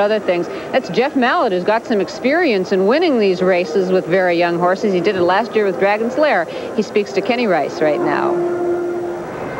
other things. That's Jeff Mallett, who's got some experience in winning these races with very young horses. He did it last year with Dragon's Lair. He speaks to Kenny Rice right now.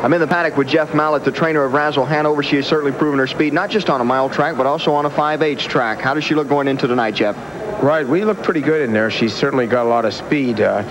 I'm in the paddock with Jeff Mallett, the trainer of Razzle Hanover. She has certainly proven her speed, not just on a mile track, but also on a 5/8 track. How does she look going into tonight, Jeff? Right, we look pretty good in there. She's certainly got a lot of speed. Uh,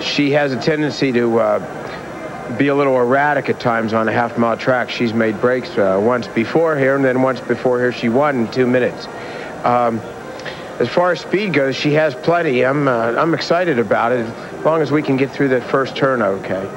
she has a tendency to uh, be a little erratic at times on a half mile track. She's made breaks uh, once before here, and then once before here she won in two minutes. Um, as far as speed goes, she has plenty. I'm uh, I'm excited about it as long as we can get through that first turn okay.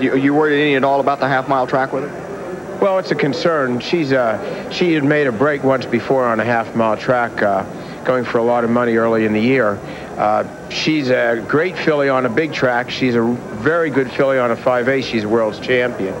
You, you worried any at all about the half mile track with her? Well, it's a concern. She's uh, she had made a break once before on a half mile track, uh, going for a lot of money early in the year. Uh, she's a great filly on a big track. She's a very good filly on a 5/8. She's a world's champion.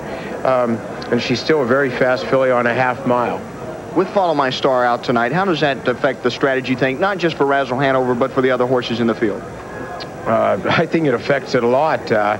Um, and she's still a very fast filly on a half mile. With Follow My Star out tonight, how does that affect the strategy thing, not just for Razzle Hanover, but for the other horses in the field? Uh, I think it affects it a lot. Uh,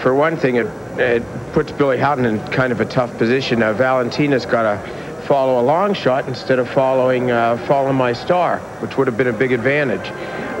for one thing, it, it puts Billy Haughton in kind of a tough position. Uh, Valentina's got to follow a long shot instead of following uh, Follow My Star, which would have been a big advantage.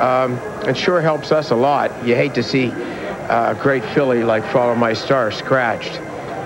Um, it sure helps us a lot. You hate to see a great filly like Follow My Star scratched.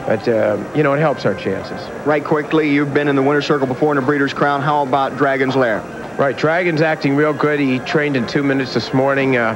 But, uh, you know, it helps our chances. Right quickly, you've been in the winner's circle before in the Breeders' Crown. How about Dragon's Lair? Right, Dragon's acting real good. He trained in two minutes this morning. Uh,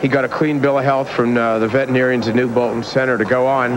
he got a clean bill of health from uh, the veterinarians at New Bolton Center to go on.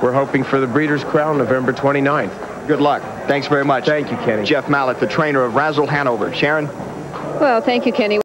We're hoping for the Breeders' Crown November 29th. Good luck. Thanks very much. Thank you, Kenny. Jeff Mallett, the trainer of Razzle Hanover. Sharon? Well, thank you, Kenny.